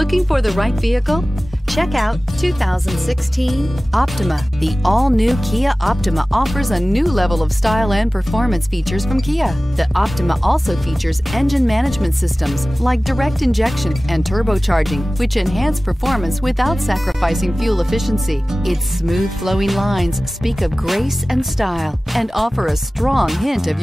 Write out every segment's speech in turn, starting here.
Looking for the right vehicle? Check out 2016 Optima. The all-new Kia Optima offers a new level of style and performance features from Kia. The Optima also features engine management systems like direct injection and turbocharging, which enhance performance without sacrificing fuel efficiency. Its smooth flowing lines speak of grace and style and offer a strong hint of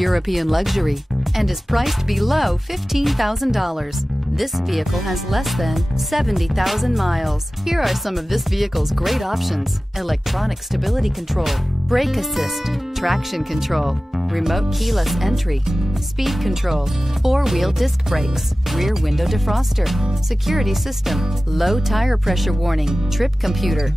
European luxury and is priced below $15,000. This vehicle has less than 70,000 miles. Here are some of this vehicle's great options. Electronic stability control, brake assist, traction control, remote keyless entry, speed control, four-wheel disc brakes, rear window defroster, security system, low tire pressure warning, trip computer.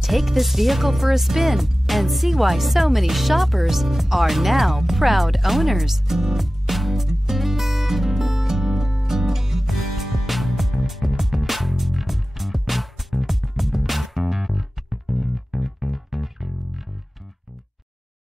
Take this vehicle for a spin and see why so many shoppers are now proud owners.